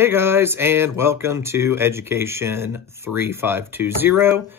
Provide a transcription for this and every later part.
Hey guys, and welcome to Education 3520,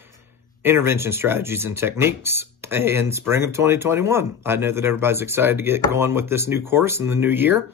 Intervention Strategies and Techniques in spring of 2021. I know that everybody's excited to get going with this new course in the new year.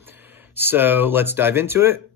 So let's dive into it.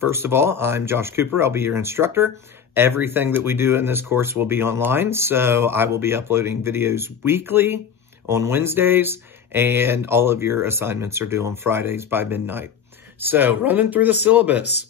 First of all, I'm Josh Cooper. I'll be your instructor. Everything that we do in this course will be online. So I will be uploading videos weekly on Wednesdays and all of your assignments are due on Fridays by midnight. So running through the syllabus.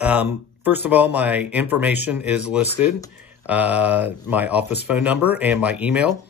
Um, first of all, my information is listed, uh, my office phone number and my email.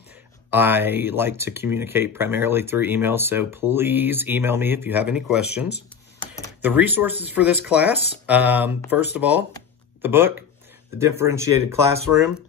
I like to communicate primarily through email, so please email me if you have any questions. The resources for this class, um, first of all, the book, The Differentiated Classroom.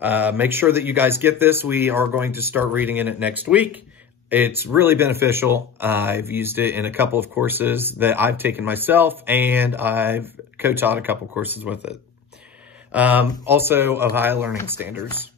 Uh, make sure that you guys get this. We are going to start reading in it next week. It's really beneficial. I've used it in a couple of courses that I've taken myself, and I've co-taught a couple courses with it. Um, also, Ohio Learning Standards.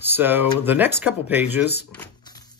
So the next couple pages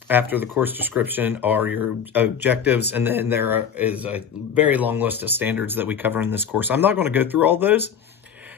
after the course description are your objectives, and then there is a very long list of standards that we cover in this course. I'm not going to go through all those.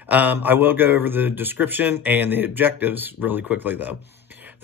Um, I will go over the description and the objectives really quickly, though.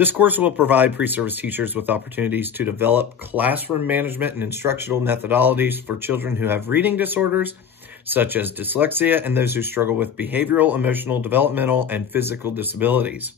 This course will provide pre-service teachers with opportunities to develop classroom management and instructional methodologies for children who have reading disorders, such as dyslexia, and those who struggle with behavioral, emotional, developmental, and physical disabilities.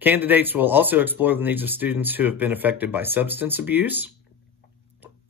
Candidates will also explore the needs of students who have been affected by substance abuse,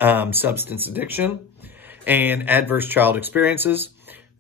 um, substance addiction, and adverse child experiences.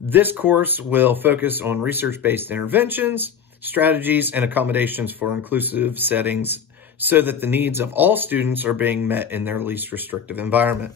This course will focus on research-based interventions, strategies, and accommodations for inclusive settings so that the needs of all students are being met in their least restrictive environment.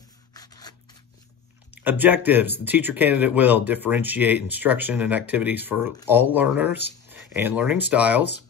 Objectives. The teacher candidate will differentiate instruction and activities for all learners and learning styles,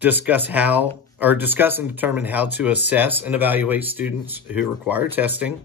discuss how or discuss and determine how to assess and evaluate students who require testing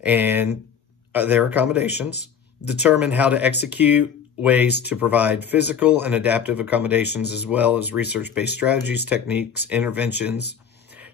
and uh, their accommodations, determine how to execute ways to provide physical and adaptive accommodations as well as research-based strategies, techniques, interventions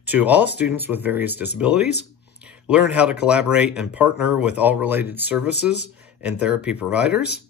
to all students with various disabilities, learn how to collaborate and partner with all related services and therapy providers,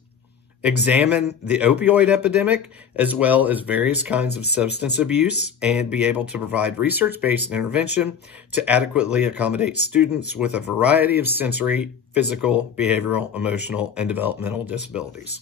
examine the opioid epidemic as well as various kinds of substance abuse and be able to provide research-based intervention to adequately accommodate students with a variety of sensory, physical, behavioral, emotional, and developmental disabilities.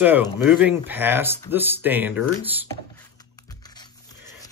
So moving past the standards,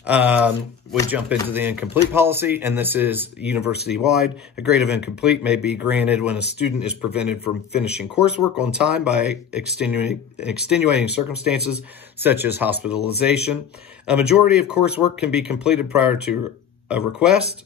um, we jump into the incomplete policy, and this is university-wide. A grade of incomplete may be granted when a student is prevented from finishing coursework on time by extenuating, extenuating circumstances such as hospitalization. A majority of coursework can be completed prior to a request.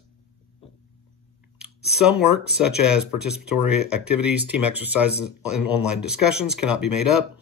Some work, such as participatory activities, team exercises, and online discussions, cannot be made up.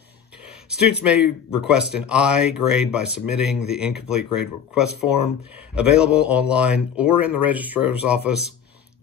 Students may request an I grade by submitting the incomplete grade request form available online or in the registrar's office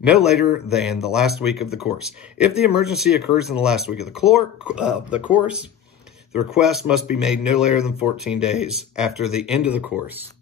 no later than the last week of the course. If the emergency occurs in the last week of the, uh, the course, the request must be made no later than 14 days after the end of the course.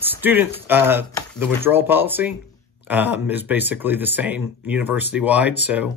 Student, uh, the withdrawal policy um, is basically the same university-wide, so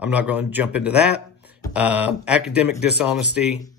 I'm not going to jump into that. Um, academic dishonesty.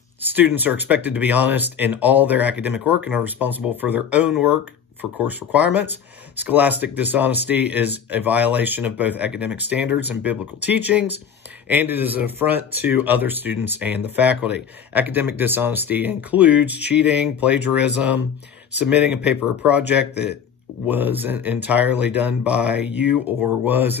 Students are expected to be honest in all their academic work and are responsible for their own work for course requirements. Scholastic dishonesty is a violation of both academic standards and biblical teachings, and it is an affront to other students and the faculty. Academic dishonesty includes cheating, plagiarism, submitting a paper or project that was entirely done by you or was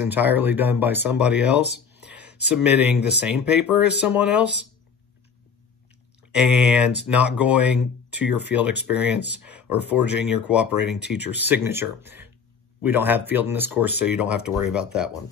entirely done by somebody else, submitting the same paper as someone else and not going to your field experience or forging your cooperating teacher's signature. We don't have field in this course, so you don't have to worry about that one.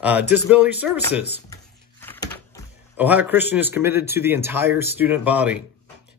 Uh, disability services. Ohio Christian is committed to the entire student body,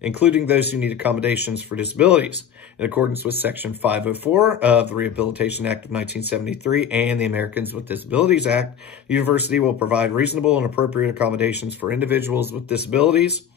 including those who need accommodations for disabilities. In accordance with Section 504 of the Rehabilitation Act of 1973 and the Americans with Disabilities Act, the university will provide reasonable and appropriate accommodations for individuals with disabilities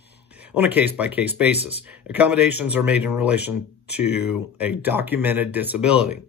on a case-by-case -case basis. Accommodations are made in relation to a documented disability.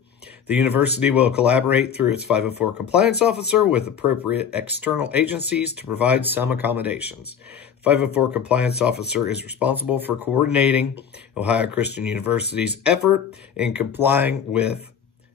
The university will collaborate through its 504 compliance officer with appropriate external agencies to provide some accommodations. 504 compliance officer is responsible for coordinating Ohio Christian University's effort in complying with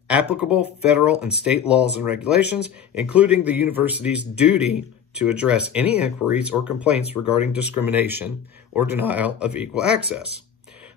applicable federal and state laws and regulations, including the university's duty to address any inquiries or complaints regarding discrimination or denial of equal access.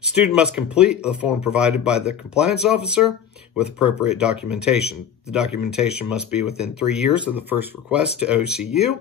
Student must complete the form provided by the compliance officer with appropriate documentation. The documentation must be within three years of the first request to OCU,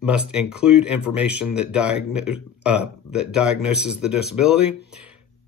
must include information that, diagno uh, that diagnoses the disability,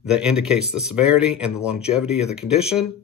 that indicates the severity and the longevity of the condition,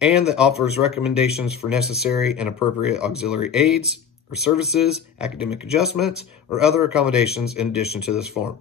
and that offers recommendations for necessary and appropriate auxiliary aids or services, academic adjustments, or other accommodations in addition to this form.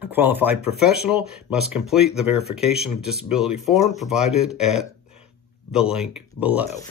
A qualified professional must complete the verification of disability form provided at the link below.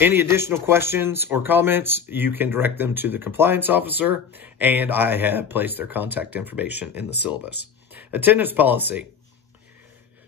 Any additional questions or comments, you can direct them to the compliance officer, and I have placed their contact information in the syllabus. Attendance policy.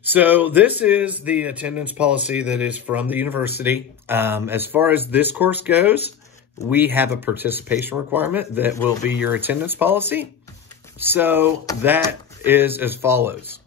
So this is the attendance policy that is from the university. Um, as far as this course goes, we have a participation requirement that will be your attendance policy. So that is as follows.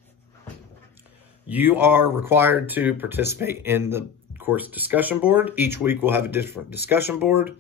You are required to participate in the course discussion board. Each week we'll have a different discussion board.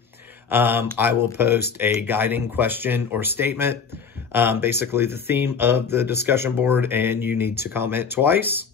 Um, I will post a guiding question or statement, um, basically the theme of the discussion board, and you need to comment twice.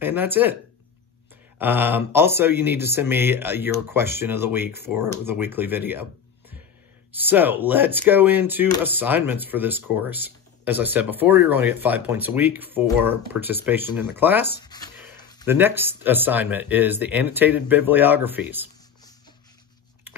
And that's it. Um, also, you need to send me uh, your question of the week for the weekly video. So let's go into assignments for this course. As I said before, you're going to get five points a week for participation in the class. The next assignment is the annotated bibliographies.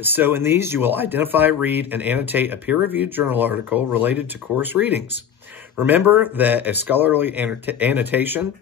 So in these, you will identify, read, and annotate a peer-reviewed journal article related to course readings. Remember that a scholarly annotation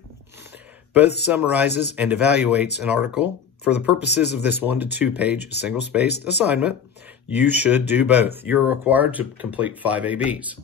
both summarizes and evaluates an article. For the purposes of this one to two page single-spaced assignment, you should do both. You're required to complete five ABs.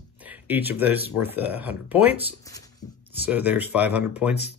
Each of those is worth 100 points. So there's 500 points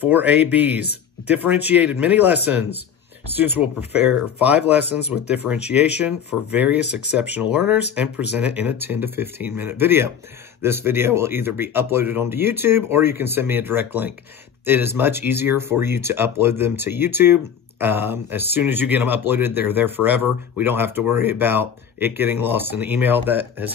for ABs, differentiated mini lessons. Students will prepare five lessons with differentiation for various exceptional learners and present it in a 10 to 15 minute video. This video will either be uploaded onto YouTube or you can send me a direct link. It is much easier for you to upload them to YouTube. Um, as soon as you get them uploaded, they're there forever. We don't have to worry about it getting lost in the email that has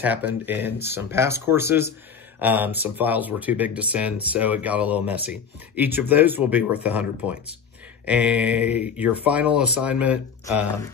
happened in some past courses. Um, some files were too big to send, so it got a little messy. Each of those will be worth 100 points. And your final assignment um,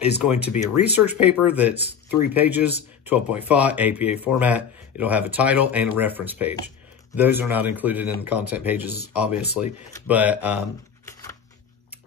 is going to be a research paper that's three pages, 12 point APA format. It'll have a title and a reference page. Those are not included in the content pages, obviously, but um,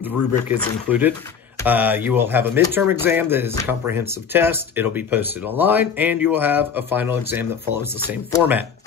the rubric is included. Uh, you will have a midterm exam that is a comprehensive test. It'll be posted online, and you will have a final exam that follows the same format.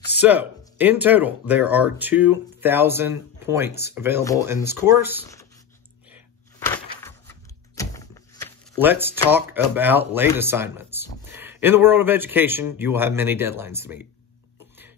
So, in total, there are 2,000 points available in this course. Let's talk about late assignments. In the world of education, you will have many deadlines to meet.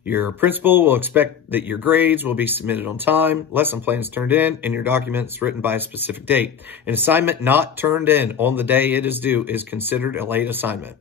Your principal will expect that your grades will be submitted on time, lesson plans turned in, and your documents written by a specific date. An assignment not turned in on the day it is due is considered a late assignment.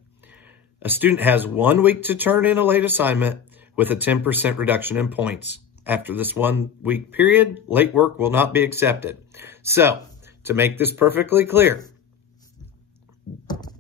A student has one week to turn in a late assignment with a 10% reduction in points. After this one week period, late work will not be accepted. So, to make this perfectly clear,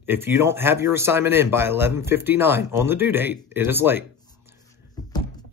if you don't have your assignment in by 11.59 on the due date, it is late.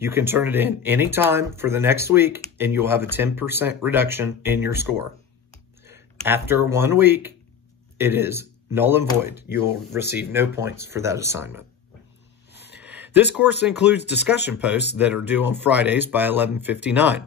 You can turn it in anytime for the next week and you'll have a 10% reduction in your score. After one week, it is null and void. You'll receive no points for that assignment. This course includes discussion posts that are due on Fridays by 11.59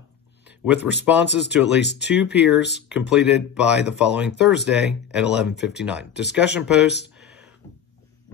with responses to at least two peers completed by the following Thursday at 11.59. Discussion posts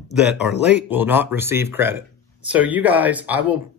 that are late will not receive credit. So you guys, I will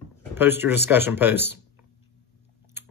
post your discussion post.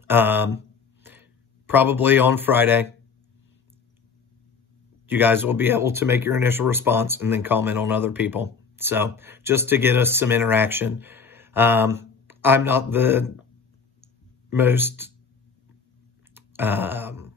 Um, probably on Friday. You guys will be able to make your initial response and then comment on other people. So just to get us some interaction. Um, I'm not the most Um,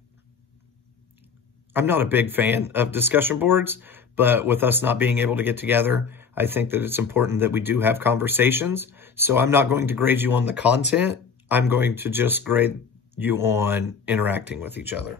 I'm not a big fan of discussion boards, but with us not being able to get together, I think that it's important that we do have conversations. So I'm not going to grade you on the content. I'm going to just grade you on interacting with each other.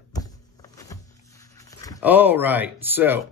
All right, so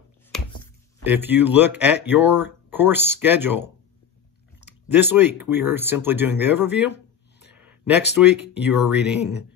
if you look at your course schedule, this week we are simply doing the overview. Next week you are reading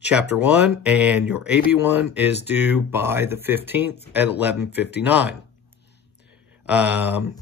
chapter one and your AB1 is due by the 15th at 11.59. Um,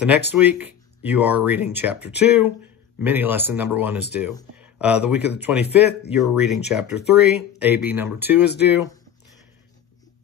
the next week you are reading chapter two, mini lesson number one is due. Uh, the week of the 25th, you're reading chapter 3. AB number 2 is due.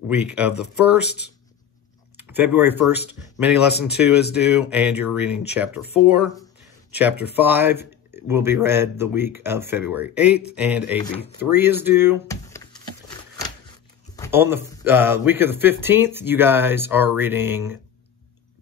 Week of the 1st, February 1st, mini lesson 2 is due, and you're reading chapter 4. Chapter 5 will be read the week of February 8th, and AB 3 is due. On the uh, week of the 15th, you guys are reading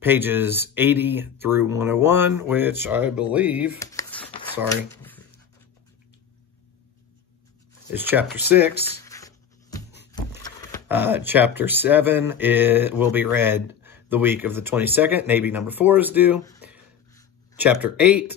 pages 80 through 101, which I believe, sorry, is chapter 6. Uh, chapter 7 it will be read the week of the 22nd. AB number 4 is due. Chapter 8,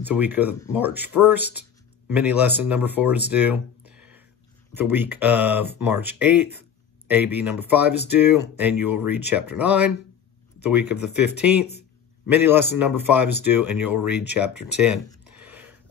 the week of March 1st. Mini lesson number 4 is due. The week of March 8th, AB number 5 is due, and you will read chapter 9. The week of the 15th, mini lesson number 5 is due, and you'll read chapter 10.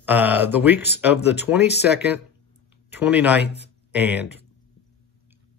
Uh, the weeks of the 22nd 29th, and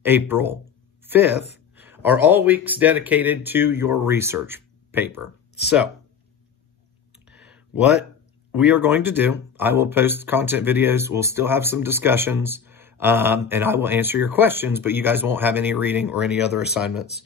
April 5th are all weeks dedicated to your research paper. So, what we are going to do, I will post content videos. We'll still have some discussions, um, and I will answer your questions, but you guys won't have any reading or any other assignments.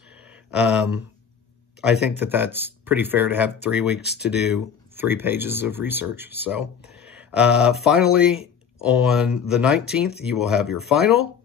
Um, I think that that's pretty fair to have three weeks to do three pages of research. So, uh, finally, on the 19th, you will have your final,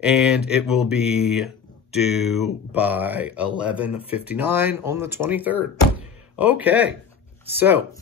and it will be due by 11.59 on the 23rd. Okay, so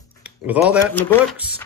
with all that in the books,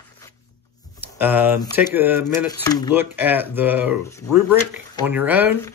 um, take a minute to look at the rubric on your own.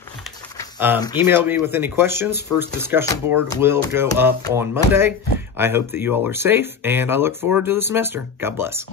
Um, email me with any questions. First discussion board will go up on Monday. I hope that you all are safe, and I look forward to the semester. God bless.